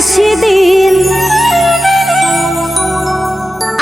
বেশি দিন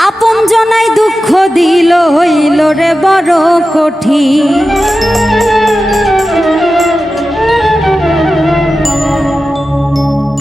আপন জনাই দুঃখ দিল, হইল রে বড় কঠিন।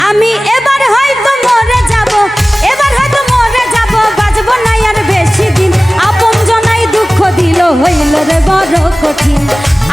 আমি এবার হয়তো মরে যাব, এবার হয়তো মরে যাব, বাঁচব না আর বেশি দিন। আপন জনাই দুঃখ দিল, হইল রে বড় কঠিন।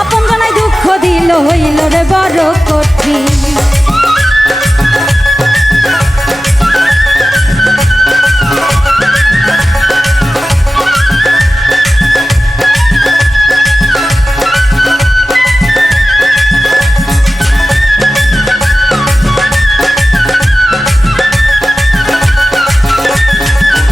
আপন জনাই দুঃখ দিল, হইল রে বড় কঠিন।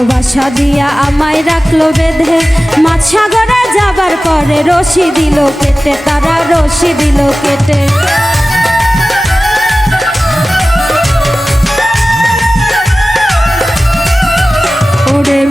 ভালোবাসা দিয়া আমায় রাখল বেঁধে। মাছ সাগরে যাবার পরে রশি দিল কেটে, তারা রশি দিল কেটে।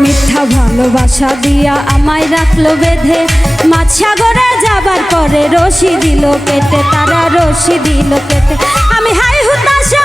মিথ্যা ভালোবাসা দিয়া আমায় রাখল বেঁধে। মাছ সাগরে যাবার পরে রশি দিল কেটে, তারা রশি দিল কেটে। আমি হাই হুতাশে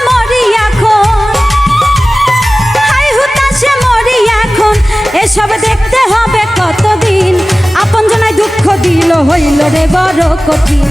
এসব দেখতে হবে কতদিন? আপন জনায় দুঃখ দিল, হইল রে বড় কঠিন।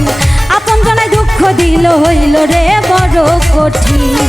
আপন জনায় দুঃখ দিল, হইল রে বড় কঠিন।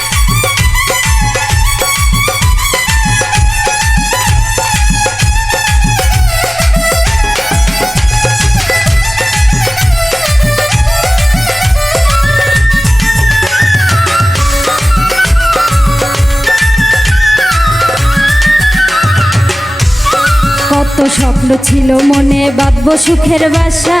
কত স্বপ্ন ছিল মনে, বাঁধবো সুখের বাসা।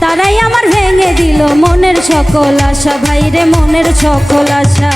তারাই আমার ভেঙে দিল মনের সকল আশা। ভাইরে, মনের সকল আশা।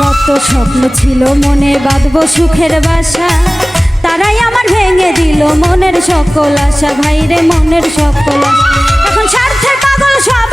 কত স্বপ্ন ছিল মনে, বাঁধবো সুখের বাসা। তারাই আমার ভেঙে দিল মনের সকল আশা। ভাইরে, মনের সকল আশা। এখন স্বার্থের পাগল সবাই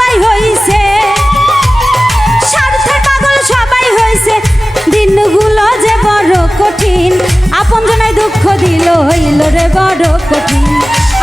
রে বড় কঠিন।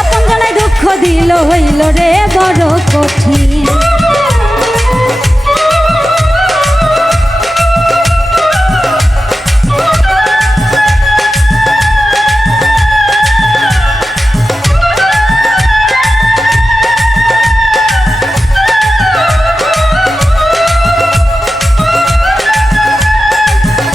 আপন দুঃখ দিল হইল রে বড় কঠিন।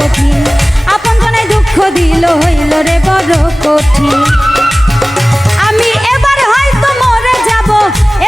কঠিন। আপন জনাই দুঃখ দিল, হইল রে বড় কঠিন। আমি এবার হয়তো মরে যাব,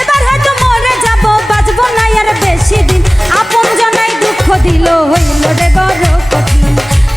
এবার হয়তো মরে যাব, বাঁচব না আর বেশি দিন। আপন জনাই দুঃখ দিল, হইল রে বড় কঠিন।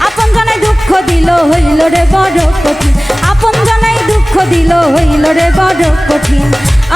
আপন জনাই দুঃখ দিল, হইল রে বড় কঠিন। আপন জনাই দুঃখ দিল, হইল রে বড় কঠিন।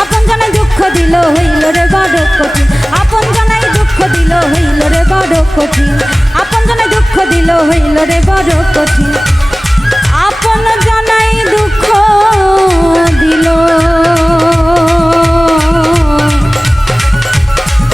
আপন জনাই দুঃখ দিল, হইল রে বড় কঠিন। আপন বড় কঠিন। আপন জনে দুঃখ দিল, হইল রে বড় কঠিন। আপন জনাই দুঃখ দিল।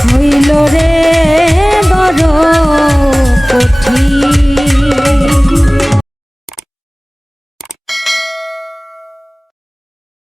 হইল রে বড়